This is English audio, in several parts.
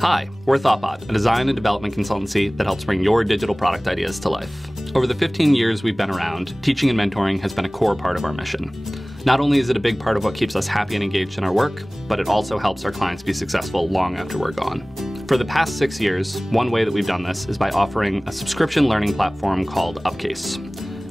Hi, we're Thoughtbot, a design and development consultancy that helps bring your digital product ideas to life. Over the 15 years we've been around, teaching and mentoring has been a core part of our mission. Not only is it a big part of what keeps us happy and engaged in our work, but it also helps our clients be successful long after we're gone. For the past six years, one way that we've done this is by offering a subscription learning platform called Upcase.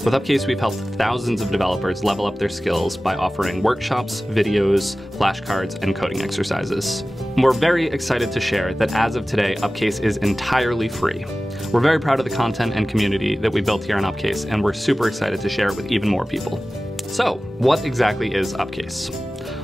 With Upcase, we've helped thousands of developers level up their skills by offering workshops, videos, flashcards, and coding exercises. We're very excited to share that as of today, Upcase is entirely free. We're very proud of the content and community that we built here on Upcase, and we're super excited to share it with even more people. So, what exactly is Upcase?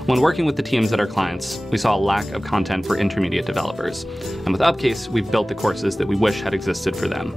When working with the teams at our clients, we saw a lack of content for intermediate developers. And with Upcase, we've built the courses that we wish had existed for them.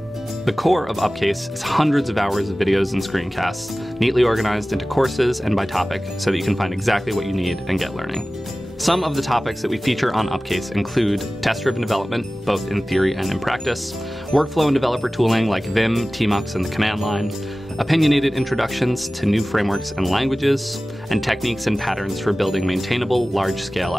The core of Upcase is hundreds of hours of videos and screencasts, neatly organized into courses and by topic so that you can find exactly what you need and get learning. Some of the topics that we feature on Upcase include test-driven development, both in theory and in practice, workflow and developer tooling like Vim, Tmux, and the command line, opinionated introductions to new frameworks and languages, and techniques and patterns for building maintainable, large-scale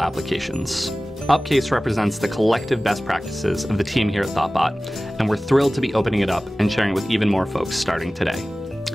applications. Upcase represents the collective best practices of the team here at Thoughtbot, and we're thrilled to be opening it up and sharing it with even more folks starting today.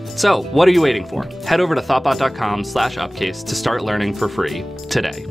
So, what are you waiting for? Head over to thoughtbot.com slash upcase to start learning for free today.